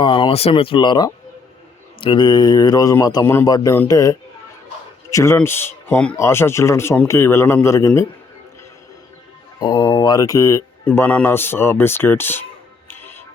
నమస్తే మిత్రులారా. ఇది ఈరోజు మా తమ్ముని బర్త్డే ఉంటే చిల్డ్రన్స్ హోమ్ ఆశా చిల్డ్రన్స్ హోమ్కి వెళ్ళడం జరిగింది. వారికి బనానాస్ బిస్కెట్స్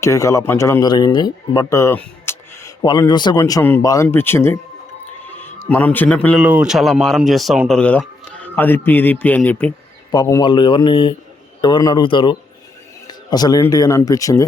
కేక్ అలా పంచడం జరిగింది. బట్ వాళ్ళని చూస్తే కొంచెం బాధ అనిపించింది మనం చిన్నపిల్లలు చాలా మారం చేస్తూ ఉంటారు కదా. అది ఇప్పి ఇది ఇప్పి అని చెప్పి. పాపం వాళ్ళు ఎవరిని ఎవరిని అడుగుతారు? అసలు ఏంటి అని అనిపించింది.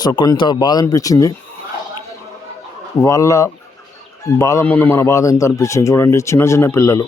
సో కొంత బాధ అనిపించింది. వాళ్ళ బాధ ముందు మన బాధ ఎంత అనిపించింది చూడండి చిన్న చిన్న పిల్లలు.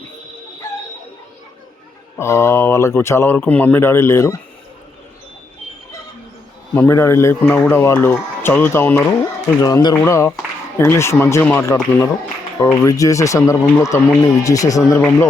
వాళ్ళకు చాలా వరకు మమ్మీ డాడీ లేరు. మమ్మీ డాడీ లేకున్నా కూడా వాళ్ళు చదువుతూ ఉన్నారు. కొంచెం అందరూ కూడా ఇంగ్లీష్ మంచిగా మాట్లాడుతున్నారు. విజ్ చేసే సందర్భంలో తమ్ముడిని విజ్ చేసే సందర్భంలో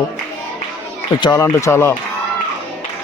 చాలా అంటే చాలా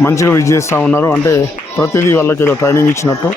మంచిగా విజ్ చేస్తూ ఉన్నారు. అంటే ప్రతిదీ వాళ్ళకి ఏదో ట్రైనింగ్ ఇచ్చినట్టు.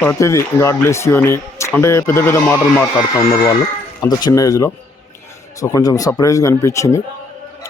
ప్రతిదీ గాడ్ బ్లెస్ యూ అని అంటే పెద్ద పెద్ద మాటలు మాట్లాడుతూ ఉన్నారు వాళ్ళు అంత చిన్న ఏజ్లో. సో కొంచెం సర్ప్రైజ్గా అనిపించింది.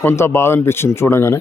కొంత బాధ అనిపించింది చూడగానే.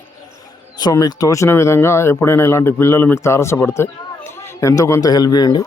సో మీకు తోచిన విధంగా ఎప్పుడైనా ఇలాంటి పిల్లలు మీకు తారసపడితే ఎంతో కొంత హెల్ప్ చేయండి.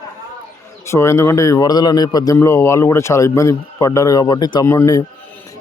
సో ఎందుకంటే ఈ వరదల నేపథ్యంలో వాళ్ళు కూడా చాలా ఇబ్బంది పడ్డారు కాబట్టి తమ్ముడిని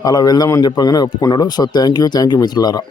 అలా వెళ్దామని చెప్పగానే ఒప్పుకున్నాడు. So thank you thank you మిత్రులారా.